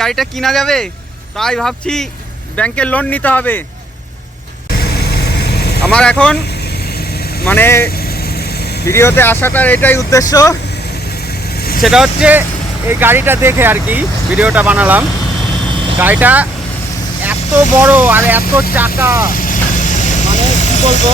গাড়িটা কিনা যাবে? তাই ভাবছি ব্যাংকের লোন নিতে হবে। আমার এখন মানে ভিডিওতে আসাটার এটাই উদ্দেশ্য। সেটা হচ্ছে এই গাড়িটা দেখে আর কি, ভিডিওটা বানালাম। গাড়িটা এত বড় আর এত চাকা। মানে কি বলব?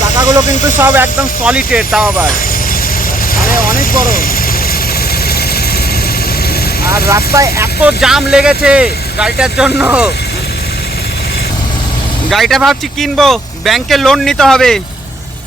চাকাগুলো কিন্তু সব একদম সলিটেড তাও আবার। মানে অনেক বড়। রাস্তায় এত জাম লেগেছে গাড়িটার জন্য। গাড়িটা ভাবছি কিনবো, ব্যাংকে লোন নিতে হবে।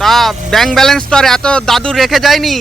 তা ব্যাংক ব্যালেন্স তো আর এত দাদু রেখে যায়নি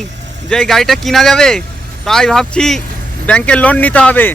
যে এই গাড়িটা কিনা যাবে, তাই ভাবছি ব্যাংকে লোন নিতে হবে।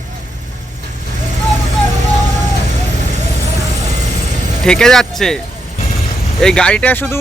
ঠেকে যাচ্ছে। এই গাড়িটা শুধু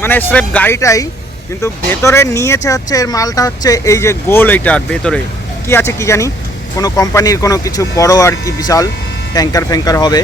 মানে স্রেফ গাড়িটাই, কিন্তু ভেতরে নিয়েছে হচ্ছে এর মালটা হচ্ছে এই যে গোল এইটার ভেতরে। কি আছে কি জানি? কোনো কোম্পানির কোনো কিছু বড় আর কি বিশাল ট্যাঙ্কার ফ্যাঙ্কার হবে,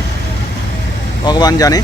ভগবান জানে।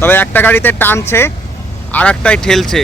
তবে একটা গাড়িতে টানছে আর একটাই ঠেলছে।